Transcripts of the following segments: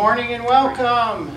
morning and welcome.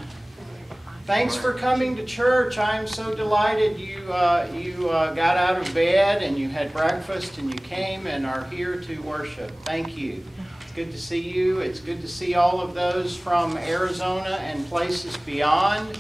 Thanks for coming to church. I'm so delighted you, uh, you uh, got out of bed and you had breakfast and you came and are here to worship. Thank you. It's good to see you. It's good to see all of those from Arizona and places beyond,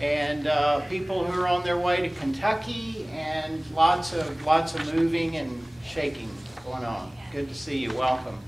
and uh, people who are on their way to Kentucky, and lots of lots of moving and shaking going on. Good to see you. Welcome.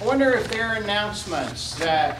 I wonder if there are announcements that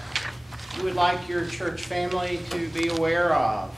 you would like your church family to be aware of?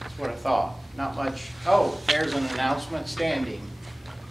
That's what I thought. Not much. Oh, there's an announcement standing.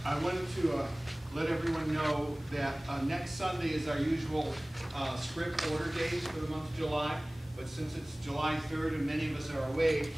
I wanted to uh, let everyone know that uh, next Sunday is our usual uh, scrip order days for the month of July, but since it's July 3rd and many of us are away,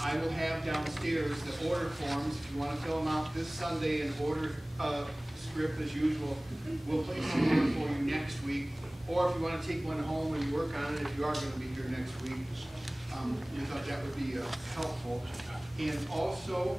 I will have downstairs the order forms. If you want to fill them out this Sunday and order uh, scrip as usual, we'll place an order for you next week. Or if you want to take one home and work on it, if you are going to be here next week, um, we thought that would be uh, helpful. And also,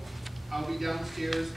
I'll be downstairs.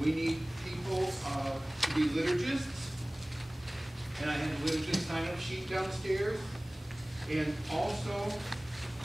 We need people uh, to be liturgists. And I have a liturgist sign-up sheet downstairs. And also,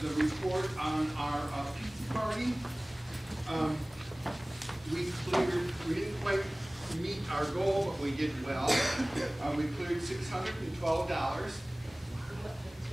the report on our uh, pizza party. Um, We cleared, we didn't quite meet our goal, but we did well. Uh, We cleared six hundred and twelve dollars.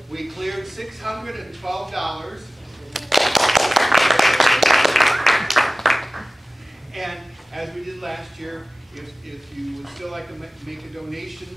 We cleared six hundred and twelve dollars. And as we did last year, if, if you would still like to make a donation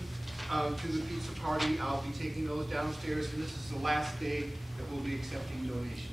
uh, to the pizza party, I'll be taking those downstairs, and this is the last day that we'll be accepting donations.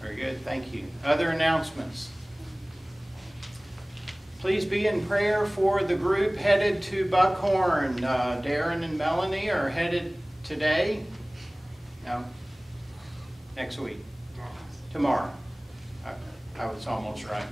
Very good, thank you. Other announcements? Please be in prayer for the group headed to Buckhorn. Uh, Darren and Melanie are headed today. No, next week. Tomorrow. I I was almost right.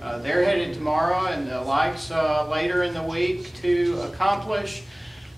Uh, They're headed tomorrow and the likes uh, later in the week to accomplish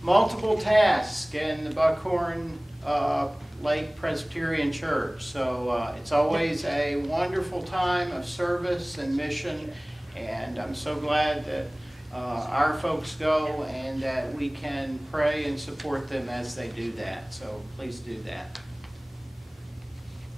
multiple tasks in the Buckhorn uh, Lake Presbyterian Church. So uh, it's always a wonderful time of service and mission, and I'm so glad that uh, our folks go and that we can pray and support them as they do that. So please do that.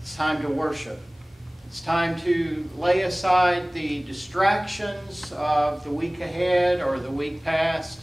It's time to worship. It's time to lay aside the distractions of the week ahead or the week past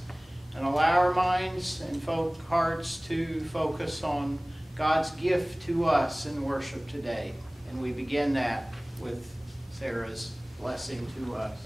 and allow our minds and folk hearts to focus on God's gift to us in worship today. And we begin that with Sarah's blessing to us.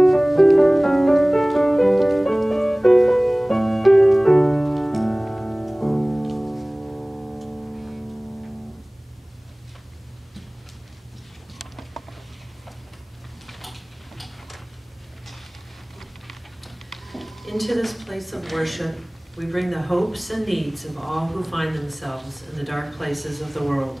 Of the world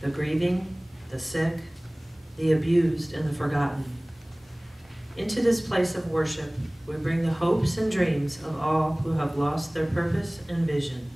the grieving, the sick, the abused, and the forgotten. Into this place of worship, we bring the hopes and dreams of all who have lost their purpose and vision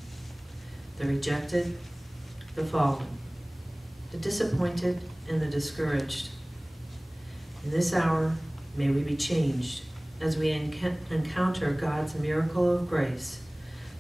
the rejected, the fallen, the disappointed, and the discouraged. In this hour, may we be changed as we enc- encounter God's miracle of grace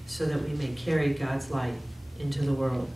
so that we may carry God's light into the world.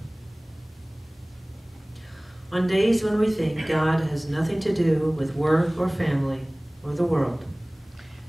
On days when we think God has nothing to do with work or family or the world,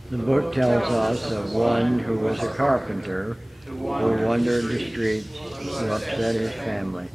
The book tells us of one who was a carpenter who wandered the streets who upset his family.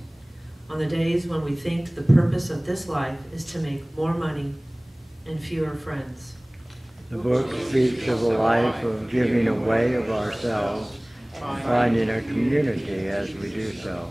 on the days when we think the purpose of this life is to make more money and fewer friends, The book speaks of a life of giving away of ourselves and finding a community as we do so.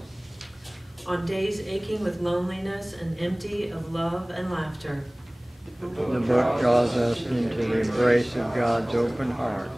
On days aching with loneliness and empty of love and laughter, The book draws us into the embrace of God's open heart.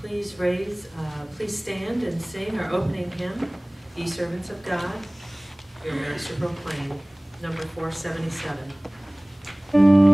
Please raise, uh, please stand and sing our opening hymn, Ye Servants of God, Your Master Proclaim, number 477.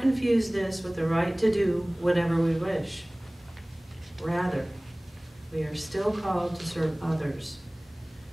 Confuse this with the right to do whatever we wish. Rather, we are still called to serve others,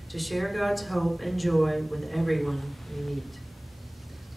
to share God's hope and joy with everyone we meet.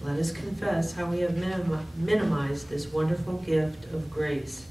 Let us confess how we have minimi- minimized this wonderful gift of grace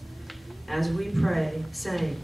as we pray, saying,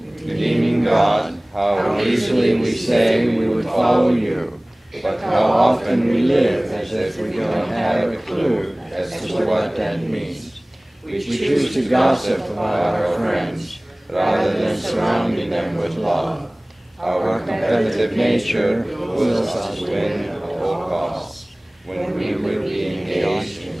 Redeeming God, how easily we say we would follow you, but how often we live as if we don't have a clue as to what that means. We choose to gossip about our friends rather than surrounding them with love. Our competitive nature wills us to win at all costs when we would be engaged in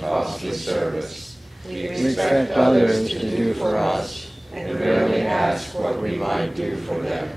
costly service. We expect others to do for us and rarely ask what we might do for them.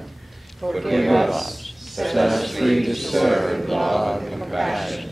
Forgive us, set us free to serve in love and compassion.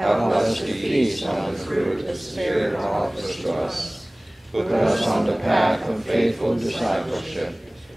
Help us to feast on the fruit the Spirit offers to us. Put us on the path of faithful discipleship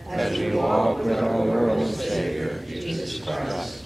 as we walk with our Lord and Savior, Jesus Christ.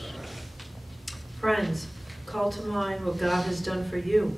Friends, call to mind what God has done for you.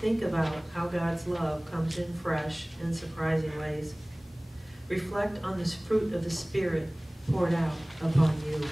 Think about how God's love comes in fresh and surprising ways. Reflect on this fruit of the Spirit poured out upon you.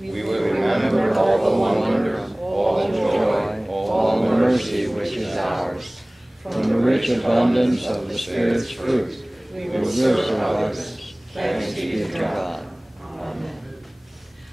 We will remember all the wonder, all the joy, all the mercy which is ours. From the rich abundance of the Spirit's fruit, we will serve others. Thanks be to God. Amen.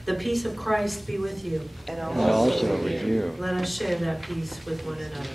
The peace of Christ be with you. And also with you. Let us share that peace with one another.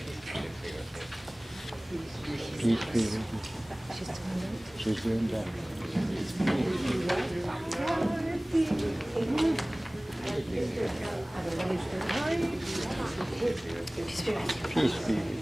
Peace be with you. She's doing better. Peace be with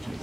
you.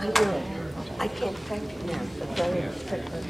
I know. I can't type it now, but very quickly.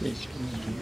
Peace be with you.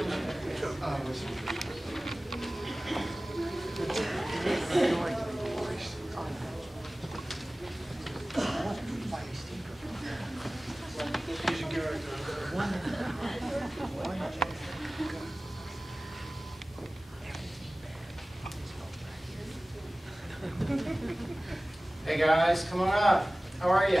Hey guys, come on up. How are you?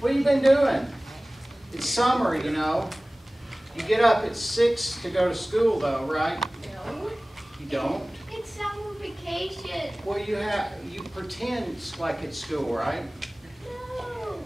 What you been doing? It's summer, you know. You get up at six to go to school though, right? No, You don't? it's summer vacation. Well, you have, you pretend it's like it's school, right? No.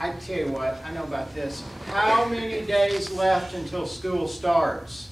I tell you what, I know about this. How many days left until school starts?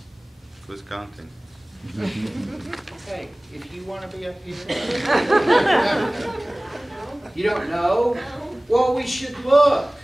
Wisconsin. counting? Okay, if you want to be up here. You don't know? No. Well, we should look.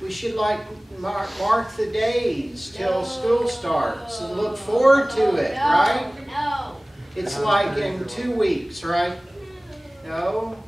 We should like mark, mark the days till school starts and look forward to it, no, right? No. It's like in two weeks, right? No?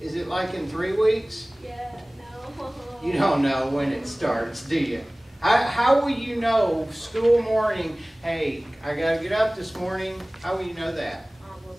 Is it like in three weeks? Yeah, no. You don't know when it starts, do you? How, how will you know school morning, hey, I gotta get up this morning? How will you know that? Mom will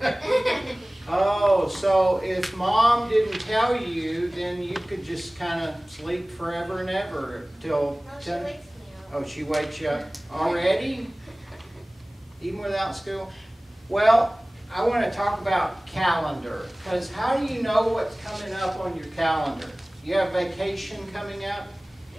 tell us. Oh, so if mom didn't tell you, then you could just kind of sleep forever and ever till No, she wakes me up. Oh, she wakes you up already? Even without school? Well, I want to talk about calendar, because how do you know what's coming up on your calendar? You have vacation coming up,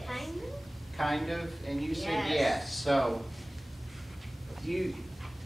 Kind of. kind of, and you said Yes. yes, so you,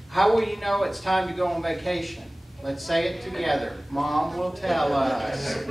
How will you know it's time to go on vacation? Let's say it together. Mom will tell us.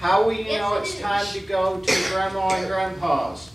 How will you know it's time to go to grandma and grandpa's?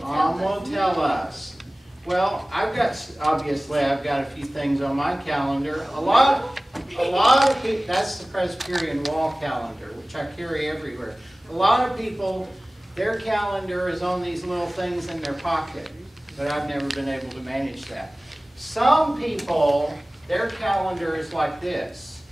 Mom will tell us. Well, I've got, obviously, I've got a few things on my calendar. A lot, a lot of people, that's the Presbyterian wall calendar, which I carry everywhere. A lot of people, their calendar is on these little things in their pocket, but I've never been able to manage that. Some people, their calendar is like this.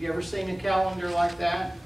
You ever seen a calendar like that?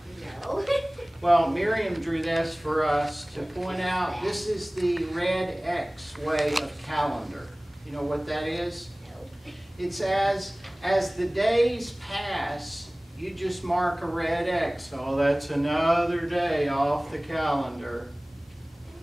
No. Well, Miriam drew this for us to point out, this is the red X way of calendar. You know what that is? No. It's as, as the days pass, you just mark a red X. Oh, that's another day off the calendar.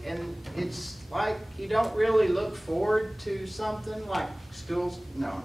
And it's like you don't really look forward to something like schools, no.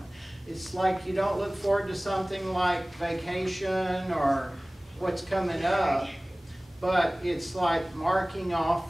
It's like you don't look forward to something like vacation or what's coming up. But it's like marking off,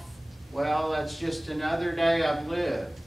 well, that's just another day I've lived.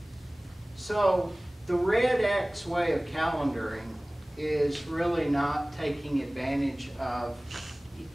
So the red X way of calendaring is really not taking advantage of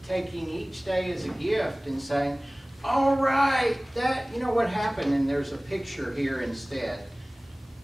taking each day as a gift and saying, all right, that, you know what happened, and there's a picture here instead.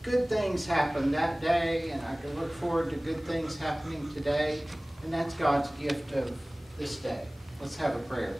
Good things happened that day, and I can look forward to good things happening today, and that's God's gift of this day. Let's have a prayer.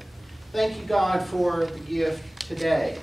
Thank you, God, for the gift today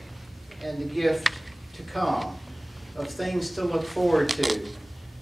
and the gift to come of things to look forward to.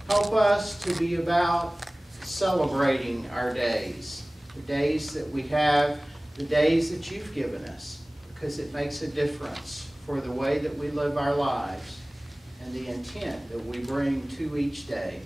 Help us to be about celebrating our days, the days that we have, the days that you've given us, because it makes a difference for the way that we live our lives and the intent that we bring to each day.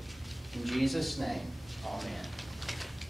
In Jesus' name, amen.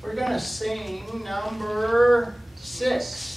We're going to sing number six.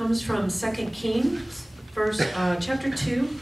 Comes from 2 Kings, uh, chapter 2,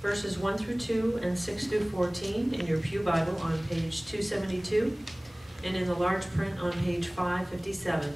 verses 1 through 2 and 6 through 14 in your Pew Bible on page 272 and in the large print on page 557.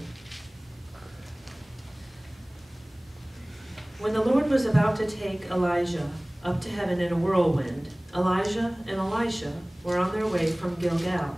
When the Lord was about to take Elijah up to heaven in a whirlwind, Elijah and Elisha were on their way from Gilgal.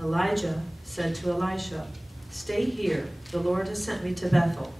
Elijah said to Elisha, Stay here, the Lord has sent me to Bethel.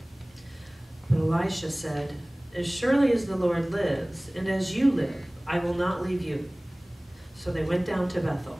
But Elisha said, As surely as the Lord lives, and as you live, I will not leave you. So they went down to Bethel.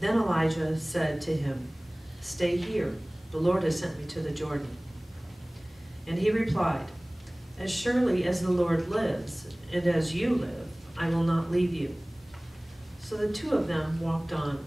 Then Elijah said to him, Stay here, the Lord has sent me to the Jordan. And he replied, As surely as the Lord lives, and as you live, I will not leave you. So the two of them walked on.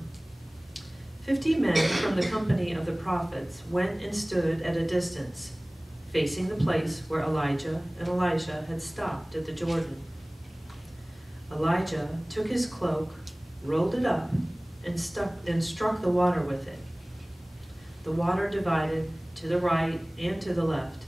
Fifty men from the company of the prophets went and stood at a distance, facing the place where Elijah and Elisha had stopped at the Jordan. Elijah took his cloak, rolled it up, and, stuck, struck the water with it. The water divided to the right and to the left,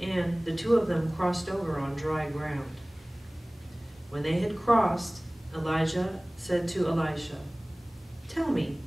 and the two of them crossed over on dry ground. When they had crossed, Elijah said to Elisha, Tell me,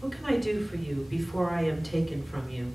what can I do for you before I am taken from you?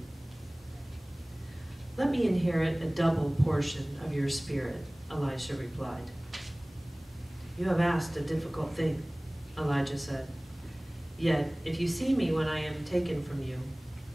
Let me inherit a double portion of your spirit, Elisha replied. You have asked a difficult thing, Elijah said. Yet, if you see me when I am taken from you,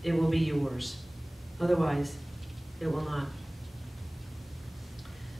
it will be yours. Otherwise, it will not.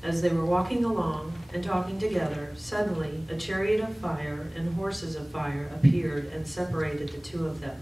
As they were walking along and talking together, suddenly a chariot of fire and horses of fire appeared and separated the two of them.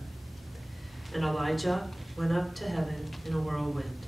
And Elijah went up to heaven in a whirlwind.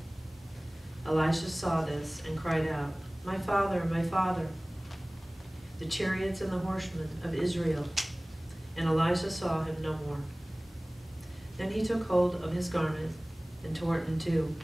Elisha saw this and cried out, My father, my father, the chariots and the horsemen of Israel. And Elisha saw him no more. Then he took hold of his garment and tore it in two.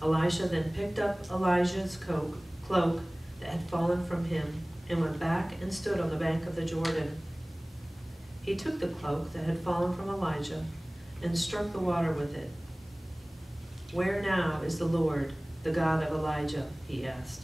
Elisha then picked up Elijah's cloak, cloak that had fallen from him and went back and stood on the bank of the Jordan. He took the cloak that had fallen from Elijah and struck the water with it. Where now is the Lord, the God of Elijah? he asked.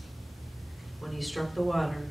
When he struck the water,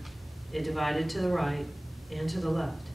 it divided to the right and to the left,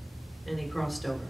and he crossed over.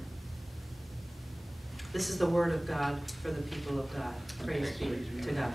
This is the word of God for the people of God. Praise be to God.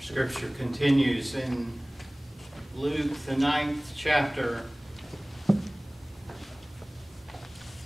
Scripture continues in Luke, the ninth chapter.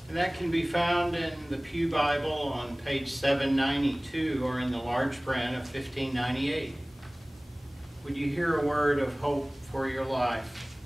And that can be found in the Pew Bible on page 792 or in the large print of 1598. Would you hear a word of hope for your life?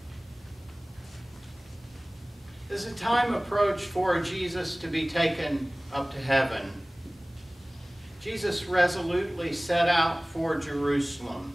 As the time approached for Jesus to be taken up to heaven, Jesus resolutely set out for Jerusalem.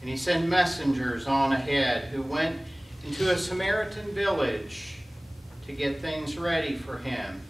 And he sent messengers on ahead who went into a Samaritan village to get things ready for him.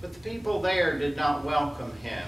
But the people there did not welcome him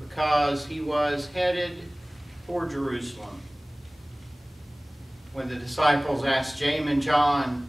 because he was headed for Jerusalem. When the disciples asked James and John,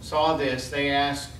saw this, they asked,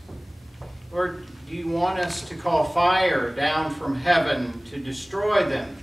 Lord, do you want us to call fire down from heaven to destroy them?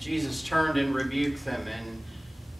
Jesus turned and rebuked them, and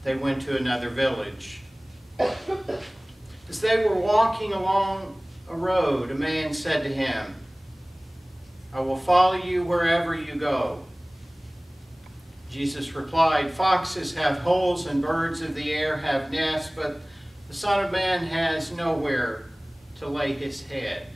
they went to another village. As they were walking along a road, a man said to him, I will follow you wherever you go. Jesus replied, Foxes have holes and birds of the air have nests, but the Son of Man has nowhere to lay his head.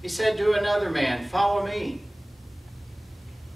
He said to another man, Follow me.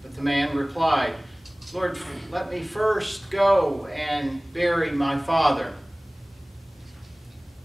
But the man replied, Lord, let me first go and bury my father.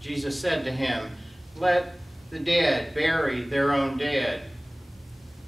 Jesus said to him, Let the dead bury their own dead,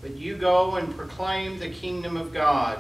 but you go and proclaim the kingdom of God.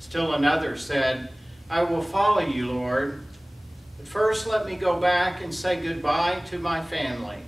Still another said, I will follow you, Lord, but first let me go back and say goodbye to my family.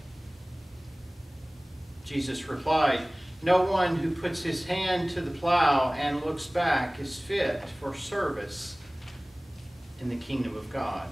Jesus replied, No one who puts his hand to the plow and looks back is fit for service in the kingdom of God.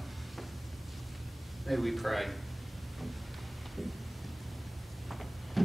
May we pray.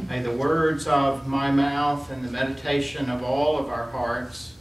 May the words of my mouth and the meditation of all of our hearts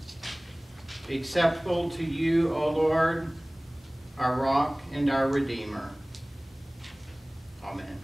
be acceptable to you, O Lord, our rock and our redeemer. Amen.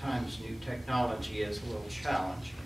Sometimes new technology is a little challenging.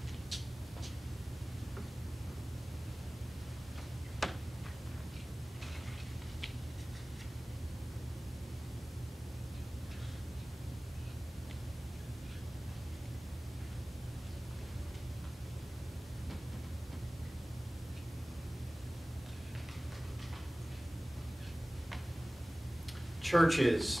Churches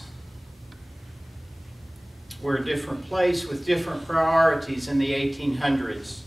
were a different place with different priorities in the 1800s.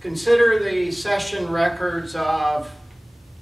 Consider the session records of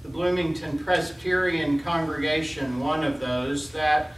the Bloomington Presbyterian congregation, one of those that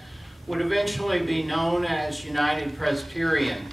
would eventually be known as United Presbyterian.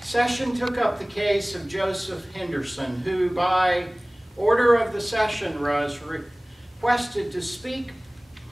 Session took up the case of Joseph Henderson, who by order of the session was requested to speak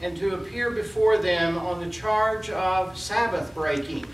and to appear before them on the charge of Sabbath breaking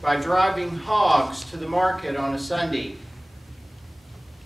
by driving hogs to the market on a Sunday.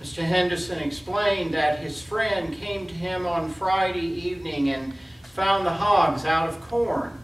Mr. Henderson explained that his friend came to him on Friday evening and found the hogs out of corn.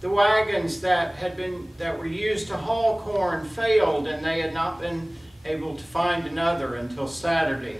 The wagons that had been that were used to haul corn failed and they had not been able to find another until Saturday.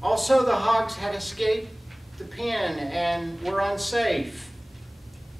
Also the hogs had escaped the pen and were unsafe,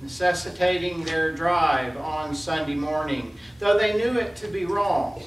necessitating their drive on Sunday morning, though they knew it to be wrong.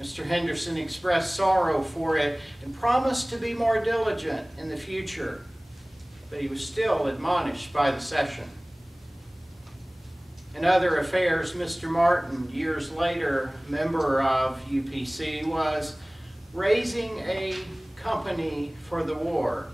Mr. Henderson expressed sorrow for it and promised to be more diligent in the future, but he was still admonished by the session. In other affairs, Mr. Martin, years later, member of UPC, was raising a company for the war.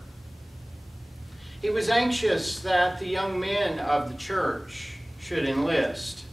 He was anxious that the young men of the church should enlist.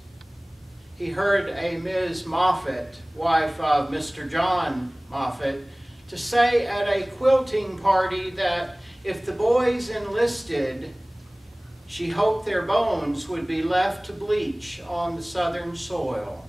He heard a Ms. Moffat, wife of Mr. John Moffat, to say at a quilting party that if the boys enlisted, she hoped their bones would be left to bleach on the southern soil.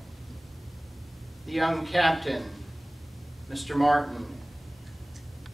The young captain, Mr. Martin,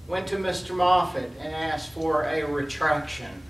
went to Mr. Moffat and asked for a retraction.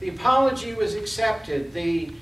The apology was accepted. The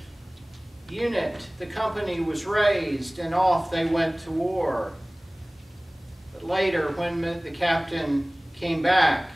unit, the company was raised, and off they went to war. But later, when the captain came back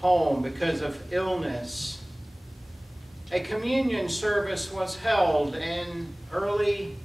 home because of illness, a communion service was held in early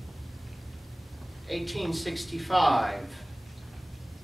1865.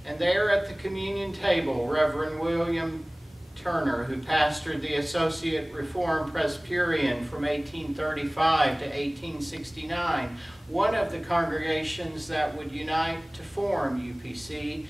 And there at the communion table, Reverend William Turner, who pastored the Associate Reformed Presbyterian from 1835 to 1869, one of the congregations that would unite to form UPC,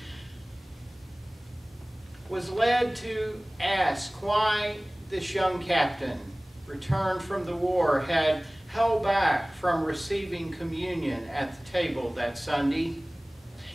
was led to ask why this young captain, returned from the war, had held back from receiving communion at the table that Sunday.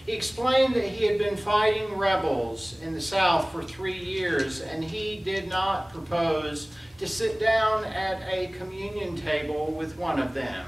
He explained that he had been fighting rebels in the South for three years, and he did not propose to sit down at a communion table with one of them.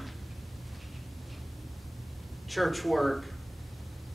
Church work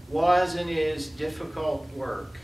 was and is difficult work.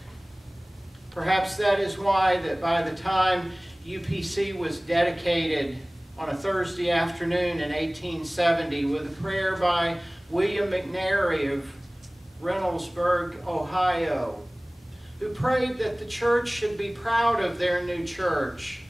Perhaps that is why that by the time UPC was dedicated on a Thursday afternoon in 1870 with a prayer by William McNary of Reynoldsburg, Ohio, who prayed that the church should be proud of their new church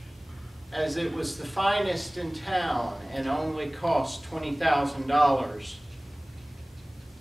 as it was the finest in town and only cost $20,000.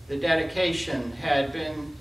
The dedication had been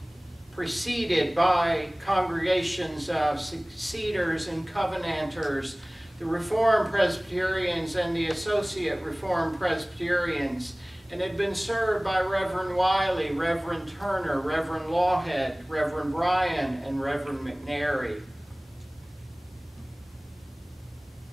preceded by congregations of Seceders and Covenanters the Reformed Presbyterians and the Associate Reformed Presbyterians, and had been served by Reverend Wiley, Reverend Turner, Reverend Lawhead, Reverend Bryan, and Reverend McNary.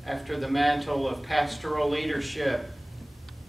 After the mantle of pastoral leadership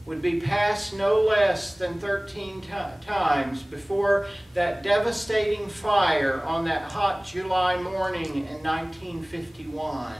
would be passed no less than 13 times before that devastating fire on that hot July morning in 1951.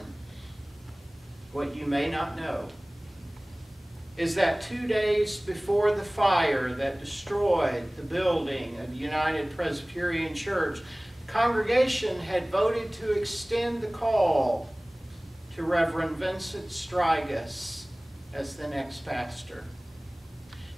What you may not know is that two days before the fire that destroyed the building of United Presbyterian Church, the congregation had voted to extend the call to Reverend Vincent Strigus as the next pastor.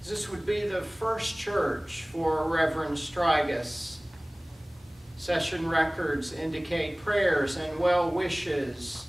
This would be the first church for Reverend Strigus. Session records indicate prayers and well wishes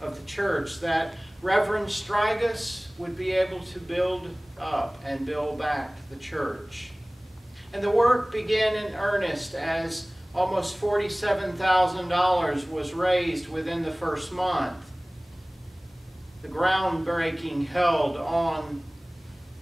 of the church that Reverend Strigus would be able to build up and build back the church. And the work began in earnest as almost $47,000 was raised within the first month. The groundbreaking held on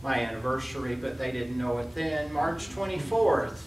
my anniversary, but they didn't know it then. March 24th,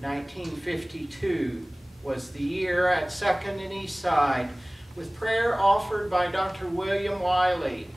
1952 was the year at 2nd and East Side with prayer offered by Dr. William Wiley,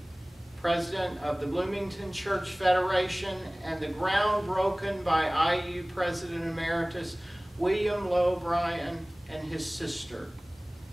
president of the Bloomington Church Federation, and the ground broken by IU President Emeritus William Lowe Bryan and his sister,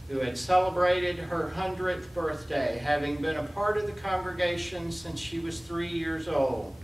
who had celebrated her 100th birthday, having been a part of the congregation since she was three years old.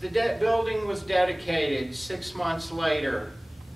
The building was dedicated six months later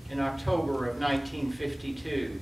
in October of 1952.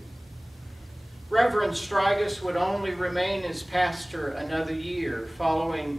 Reverend Strigus would only remain as pastor another year following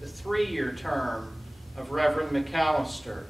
the three-year term of Reverend McAllister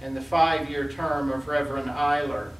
and the five-year term of Reverend Eiler.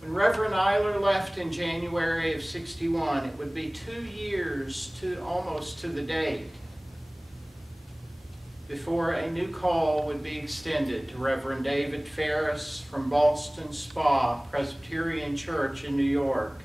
When Reverend Eiler left in January of 61, it would be two years to almost to the date before a new call would be extended to Reverend David Ferris from Ballston Spa Presbyterian Church in New York.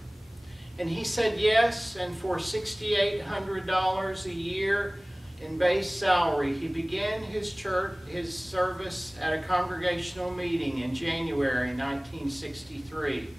And he said yes, and for $6,800 a year in base salary, he began his church, his service at a congregational meeting in January 1963.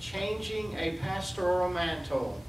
Changing a pastoral mantle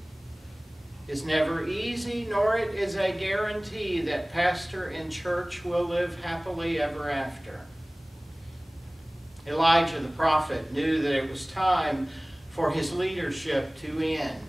is never easy, nor it is a guarantee that pastor and church will live happily ever after. Elijah the prophet knew that it was time for his leadership to end.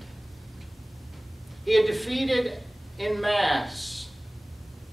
He had defeated in mass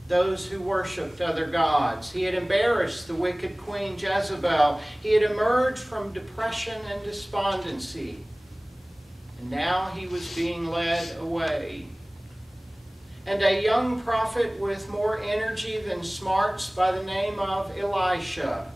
those who worshiped other gods. He had embarrassed the wicked queen Jezebel. He had emerged from depression and despondency. Now he was being led away. And a young prophet with more energy than smarts by the name of Elisha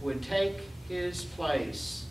would take his place.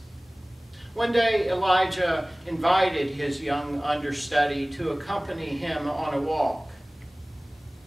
One day, Elijah invited his young understudy to accompany him on a walk.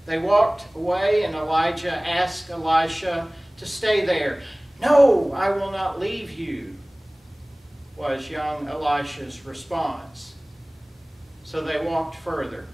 They walked away, and Elijah asked Elisha to stay there. No, I will not leave you, was young Elisha's response. So they walked further.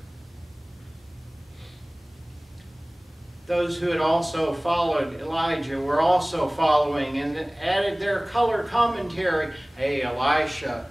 Those who had also followed Elijah were also following and added their color commentary. Hey, Elisha,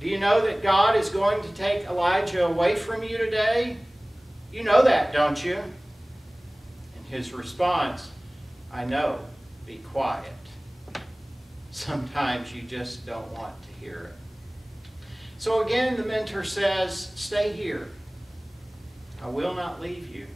do you know that God is going to take Elijah away from you today? You know that, don't you? And his response, I know, be quiet. Sometimes you just don't want to hear it. So again, the mentor says, Stay here. I will not leave you.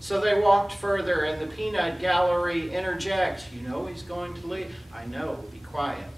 So they walked further, and the peanut gallery interjects, You know he's going to leave? I know, be quiet.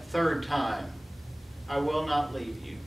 A third time, I will not leave you.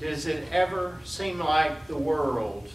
Does it ever seem like the world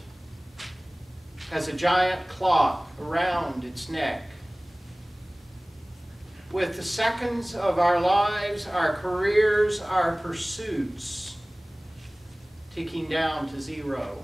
has a giant clock around its neck? With the seconds of our lives, our careers, our pursuits ticking down to zero?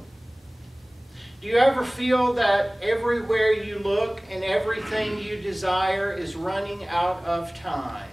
Do you ever feel that everywhere you look and everything you desire is running out of time?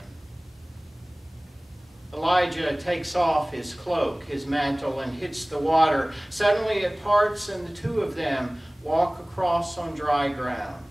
Elijah takes off his cloak, his mantle, and hits the water. Suddenly it parts, and the two of them walk across on dry ground.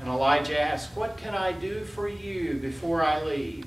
And Elijah asks, What can I do for you before I leave?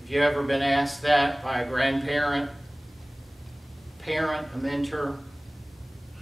Have you ever been asked that by a grandparent, parent, a mentor,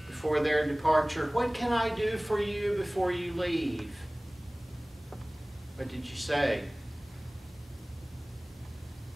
before their departure? What can I do for you before you leave? What did you say?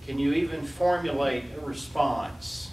Can you even formulate a response?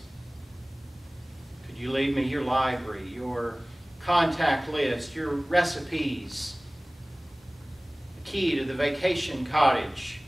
You leave me your library, your contact list, your recipes, the key to the vacation cottage?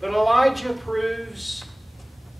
But Elijah proves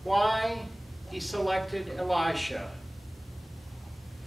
why he selected Elisha.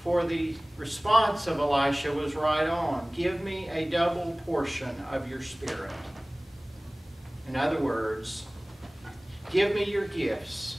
For the response of Elisha was right on. Give me a double portion of your spirit. In other words, Give me your gifts.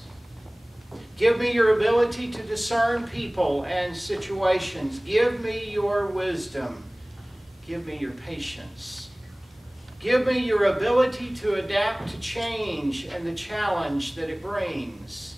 Give me your ability to discern people and situations. Give me your wisdom. Give me your patience. Give me your ability to adapt to change and the challenge that it brings.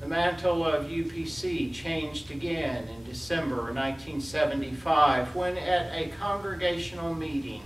The mantle of UPC changed again in December 1975 when at a congregational meeting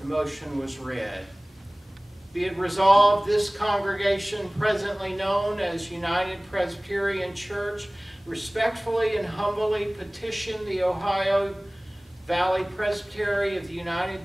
the motion was read. Be it resolved, this congregation, presently known as United Presbyterian Church, respectfully and humbly petition the Ohio Valley Presbytery of the United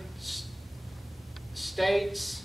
States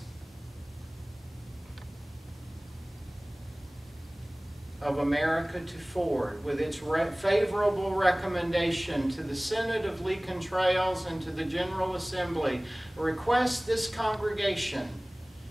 of America to forward with its re favorable recommendation to the Synod of Lincoln Trails and to the General Assembly, request this congregation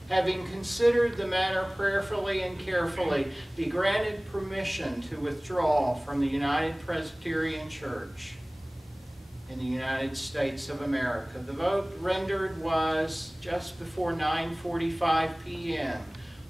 having considered the matter prayerfully and carefully, be granted permission to withdraw from the United Presbyterian Church in the United States of America. The vote rendered was just before 9.45 p.m.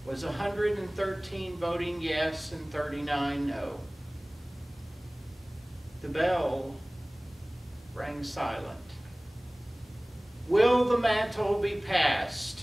was 113 voting yes and 39 no. The bell rang silent. Will the mantle be passed?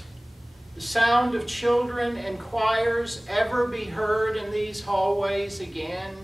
The sound of children and choirs ever be heard in these hallways again?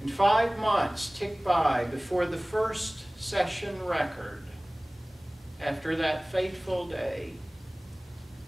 And five months ticked by before the first session record after that fateful day.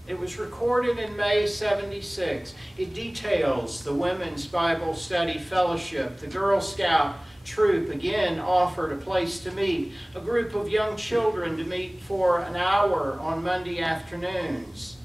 It was recorded in May 76. It details the Women's Bible Study Fellowship, the Girl Scout troop again offered a place to meet, a group of young children to meet for an hour on Monday afternoons,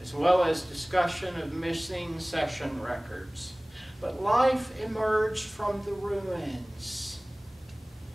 as well as discussion of missing session records. But life emerged from the ruins.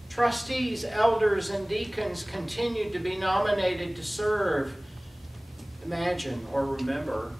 Trustees, elders, and deacons continued to be nominated to serve. Imagine or remember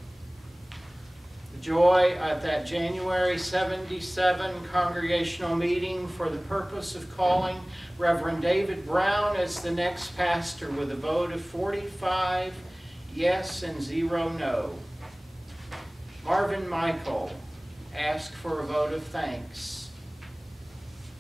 joy at that January 77 congregational meeting for the purpose of calling Reverend David Brown as the next pastor with a vote of 45 yes and zero no. Marvin Michael asked for a vote of thanks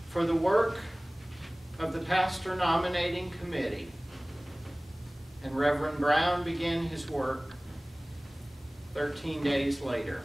for the work of the pastor nominating committee. And Reverend Brown began his work 13 days later.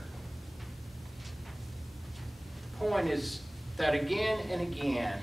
The point is that again and again,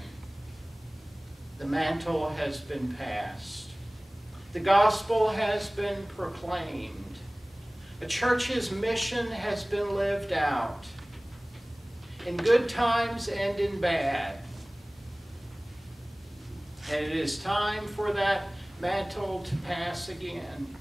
the mantle has been passed. The gospel has been proclaimed. A church's mission has been lived out in good times and in bad. And it is time for that mantle to pass again.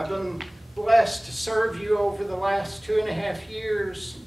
I've been blessed to serve you over the last two and a half years.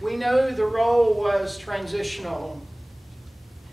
We know the role was transitional.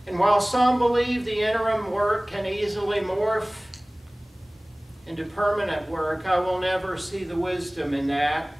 And while some believe the interim work can easily morph into permanent work, I will never see the wisdom in that.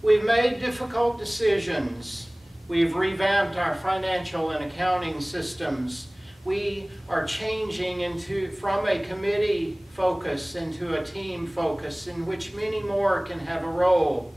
We've made difficult decisions. We've revamped our financial and accounting systems we are changing into from a committee focus into a team focus in which many more can have a role.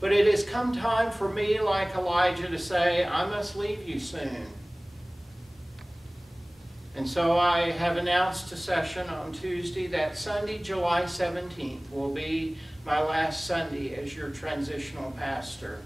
But it has come time for me, like Elijah, to say, I must leave you soon. And so I have announced a session on Tuesday. That Sunday, July 17th, will be my last Sunday as your transitional pastor.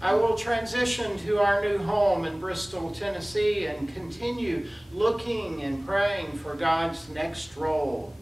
I will transition to our new home in Bristol, Tennessee, and continue looking and praying for God's next role.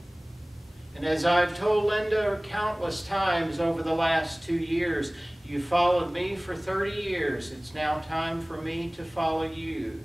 And as I've told Linda countless times over the last two years, you followed me for 30 years. It's now time for me to follow you.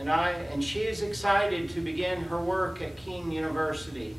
And, I, and she is excited to begin her work at King University.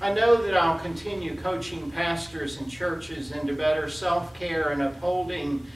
I know that I'll continue coaching pastors and churches into better self-care and upholding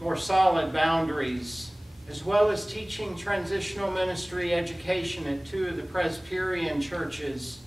more solid boundaries, as well as teaching transitional ministry education at two of the Presbyterian churches,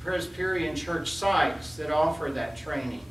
Presbyterian church sites that offer that training.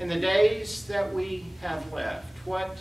In the days that we have left, what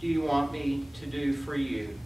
do you want me to do for you?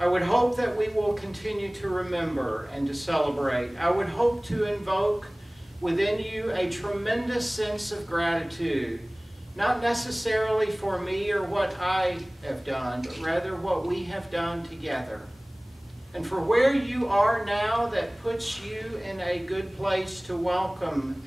I would hope that we will continue to remember and to celebrate. I would hope to invoke within you a tremendous sense of gratitude, not necessarily for me or what I have done, but rather what we have done together. And for where you are now that puts you in a good place to welcome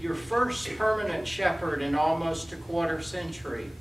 your first permanent shepherd in almost a quarter century.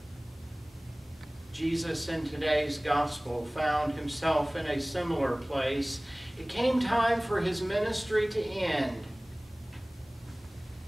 Jesus in today's gospel found himself in a similar place. It came time for his ministry to end.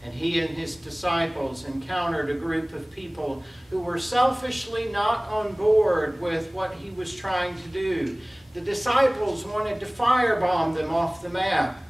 And he and his disciples encountered a group of people who were selfishly not on board with what he was trying to do. The disciples wanted to firebomb them off the map.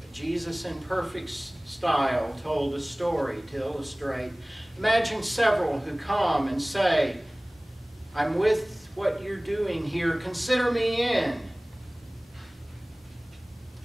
But Jesus, in perfect style, told a story to illustrate. Imagine several who come and say, I'm with what you're doing here. Consider me in.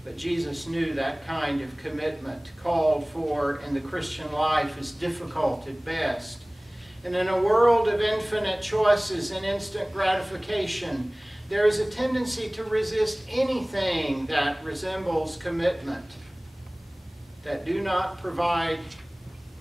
But Jesus knew that kind of commitment called for in the Christian life is difficult at best. And in a world of infinite choices and instant gratification, there is a tendency to resist anything that resembles commitment, that do not provide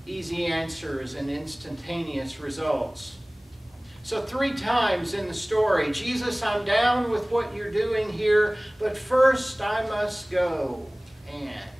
easy answers and instantaneous results. So, three times in the story, Jesus, I'm down with what you're doing here, but first I must go and.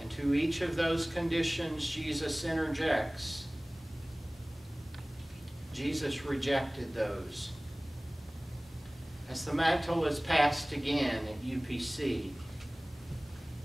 And to each of those conditions, Jesus interjects. Jesus rejected those. As the mantle is passed again at UPC,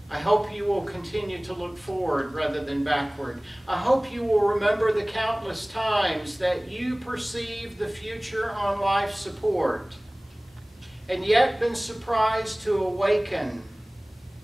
I hope you will continue to look forward rather than backward. I hope you will remember the countless times that you perceived the future on life support and yet been surprised to awaken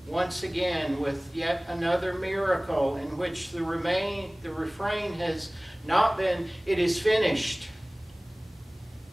once again with yet another miracle in which the, remain, the refrain has not been, it is finished,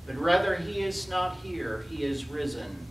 but rather he is not here, he is risen.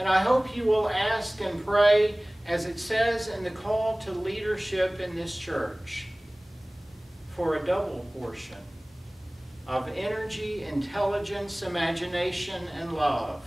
And I hope you will ask and pray, as it says in the call to leadership in this church, for a double portion of energy, intelligence, imagination, and love.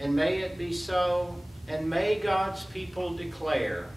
And may it be so, and may God's people declare,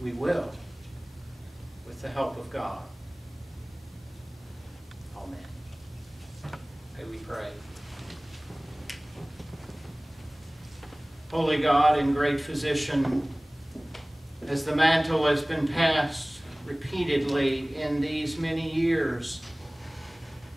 we will, with the help of God. Amen. May we pray. Holy God and great physician, as the mantle has been passed repeatedly in these many years,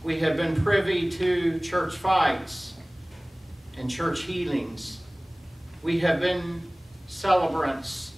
we have been privy to church fights and church healings. We have been celebrants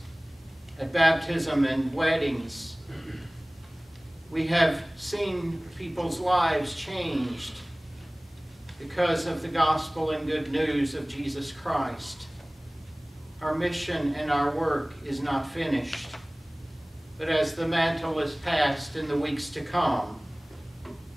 at baptism and weddings. We have seen people's lives changed because of the gospel and good news of Jesus Christ. Our mission and our work is not finished. But as the mantle is passed in the weeks to come,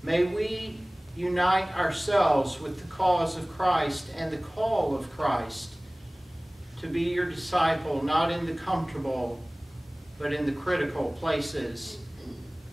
may we unite ourselves with the cause of Christ and the call of Christ to be your disciple, not in the comfortable, but in the critical places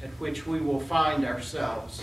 at which we will find ourselves.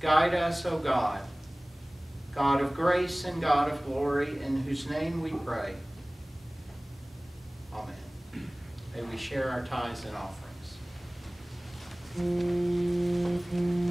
Guide us, O God. God of grace and God of glory, in whose name we pray. Amen. May we share our tithes and offerings. Mm-hmm.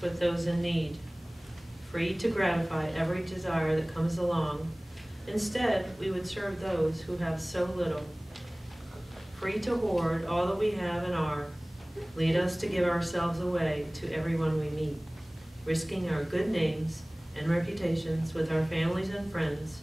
With those in need, free to gratify every desire that comes along. Instead, we would serve those who have so little. Free to hoard all that we have and are, lead us to give ourselves away to everyone we meet, risking our good names and reputations with our families and friends,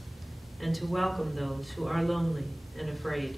and to welcome those who are lonely and afraid.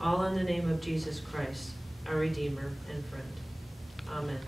All in the name of Jesus Christ, our Redeemer and friend. Amen.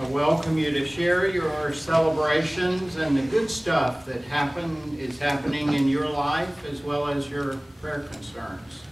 I welcome you to share your celebrations and the good stuff that happen, is happening in your life as well as your prayer concerns.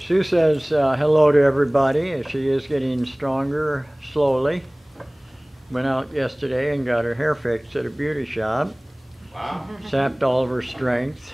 Sue says uh, hello to everybody. She is getting stronger slowly. Went out yesterday and got her hair fixed at a beauty shop. Wow. Sapped all of her strength.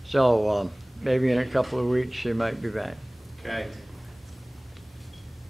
so um, maybe in a couple of weeks she might be back. Okay.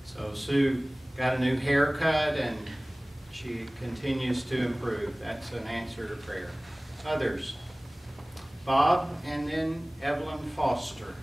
So Sue got a new haircut and she continues to improve. That's an answer to prayer. Others? Bob and then Evelyn Foster.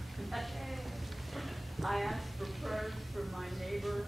I asked for prayers for my neighbor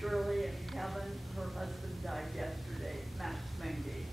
Shirley and Kevin. Her husband died yesterday, Max Mengy,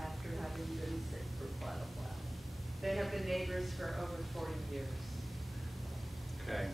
after having been sick for quite a while. They have been neighbors for over forty years. Okay.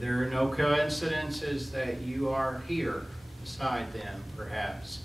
There are no coincidences that you are here beside them, perhaps.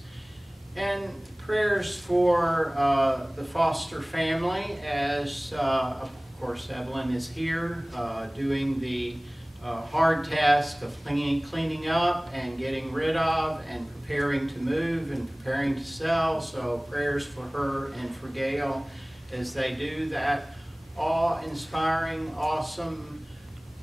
And prayers for uh, the Foster family as, uh, of course, Evelyn is here uh, doing the uh, hard task of cleaning, cleaning up and getting rid of and preparing to move and preparing to sell. So prayers for her and for Gail as they do that awe-inspiring, awesome,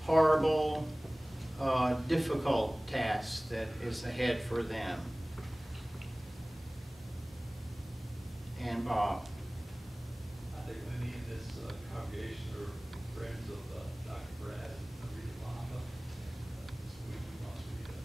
horrible, uh, difficult task that is ahead for them. And Bob. I think many in this uh, congregation are friends of uh, Dr. Brad and Rita Bomba. Uh, This week we lost Rita.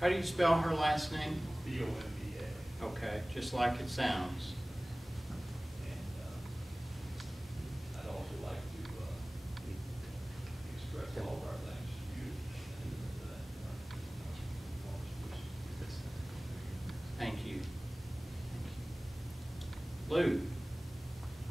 How do you spell her last name? B O M B A. Okay, just like it sounds. And uh, I'd also like to uh, express all of our thanks Lou?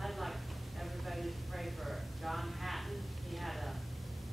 I'd like everybody to pray for John Hatton. He had a,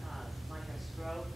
uh, like a stroke.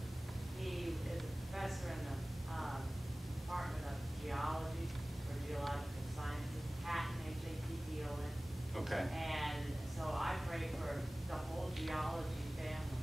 He is a professor in the, uh, Department of Geology or Geological Sciences, Hatton, H-A-T-T-O-N. Okay. And so I pray for the whole geology family.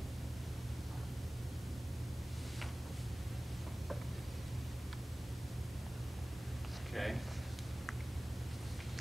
Okay.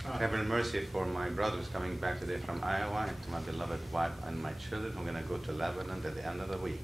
Uh, Heaven mercy for my brothers coming back today from Iowa, and to my beloved wife and my children. We're gonna go to Lebanon at the end of the week.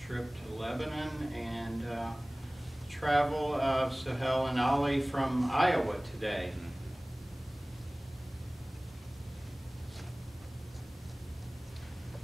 Trip to Lebanon and uh, travel of Sahel and Ali from Iowa today.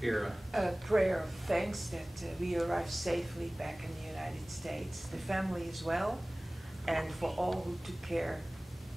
Vera. A prayer of thanks that uh, we arrived safely back in the United States. The family is well, and for all who took care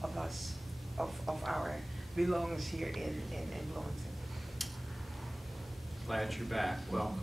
of us, of, of our belongings here in, in, in Bloomington. Glad you're back. Welcome.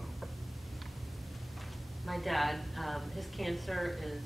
My dad, um, his cancer is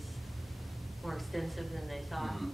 more extensive than they thought. Mhm.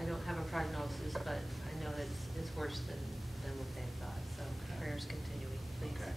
I don't have a prognosis, but I know it's, it's worse than, than what they thought, so prayers continuing, please. Okay.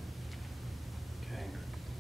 Okay.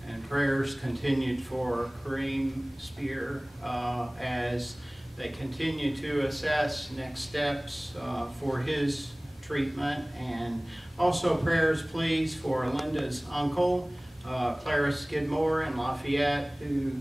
And prayers continued for Kareem Spear uh, as they continue to assess next steps uh, for his treatment. And also prayers, please, for Linda's uncle, uh, Clara Skidmore in Lafayette, who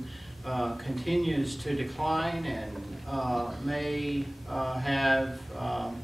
uh, continues to decline and uh, may uh, have um,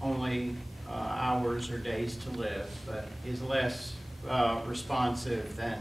only uh, hours or days to live, but is less uh, responsive than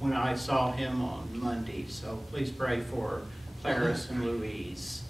when I saw him on Monday. So please pray for Clarice and Louise.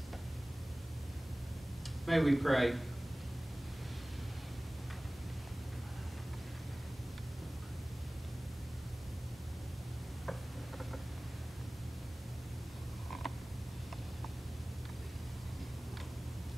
May we pray.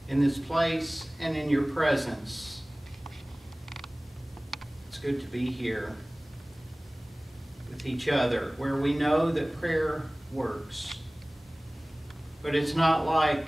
in this place and in your presence. It's good to be here with each other where we know that prayer works. But it's not like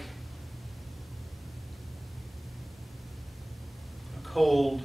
cold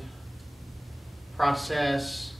process.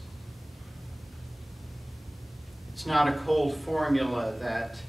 It's not a cold formula that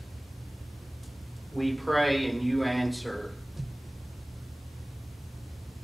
we pray and you answer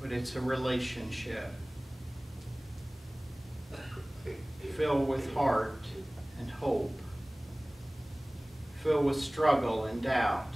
but it's a relationship filled with heart and hope, filled with struggle and doubt.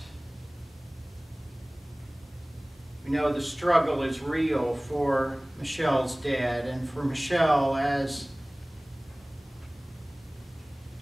We know the struggle is real for Michelle's dad and for Michelle as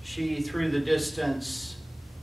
she, through the distance,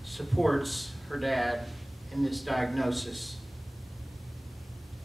supports her dad in this diagnosis.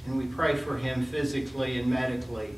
And we pray for him physically and medically.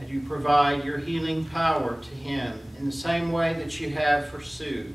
That you provide your healing power to him in the same way that you have for Sue.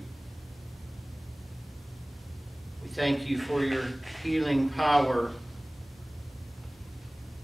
Thank you for your healing power,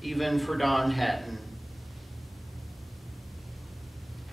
even for Don Hatton.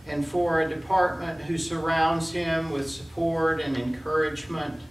And for a department who surrounds him with support and encouragement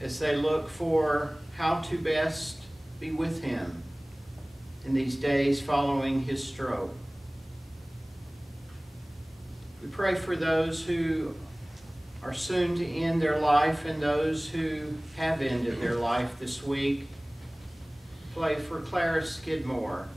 as they look for how to best be with him in these days following his stroke. We pray for those who are soon to end their life and those who have ended their life this week. play for Clara Skidmore.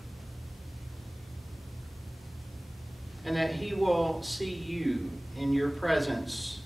And that he will see you in your presence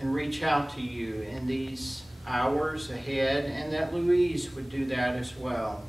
and reach out to you in these hours ahead, and that Louise would do that as well.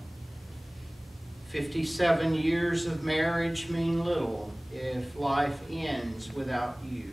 57 years of marriage mean little if life ends without you.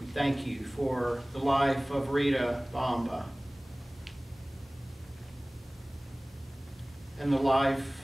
We thank you for the life of Rita Bomba and the life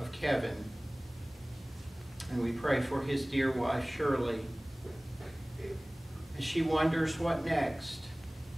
of Kevin. And we pray for his dear wife, Shirley, as she wonders what next,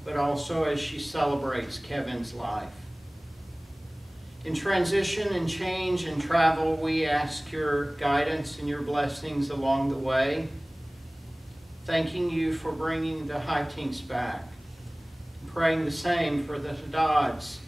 but also as she celebrates Kevin's life. In transition and change and travel, we ask your guidance and your blessings along the way. Thanking you for bringing the Heitinks back. Praying the same for the Haddads,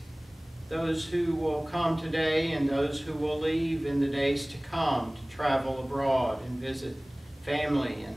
those who will come today and those who will leave in the days to come to travel abroad and visit family and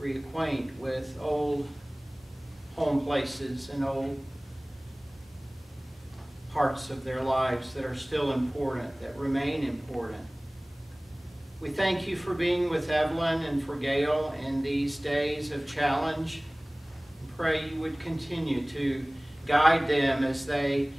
reacquaint with old home places and old parts of their lives that are still important, that remain important. We thank you for being with Evelyn and for Gail in these days of challenge. Pray you would continue to guide them as they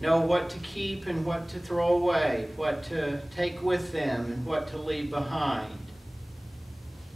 know what to keep and what to throw away, what to take with them and what to leave behind.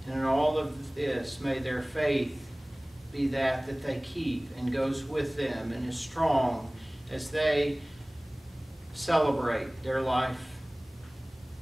And in all of this, may their faith be that that they keep and goes with them and is strong as they celebrate their life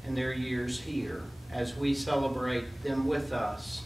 and their years here, as we celebrate them with us.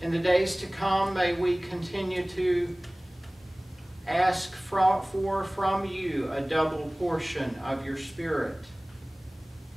In the days to come, may we continue to ask for from you a double portion of your Spirit.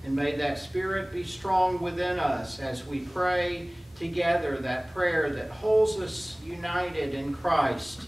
And may that Spirit be strong within us as we pray together that prayer that holds us united in Christ.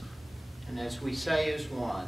And as we say as one,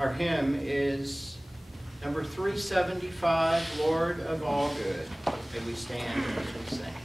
Our hymn is number 375, Lord of all good. May we stand as we sing.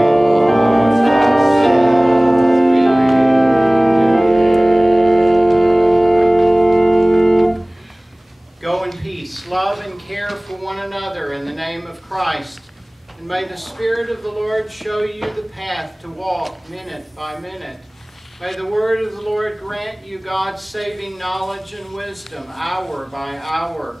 You God's saving knowledge and wisdom hour by hour.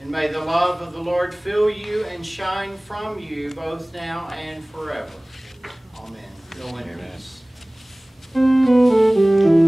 And may the love of the Lord fill you and shine from you both now and forever. Amen. Go in peace.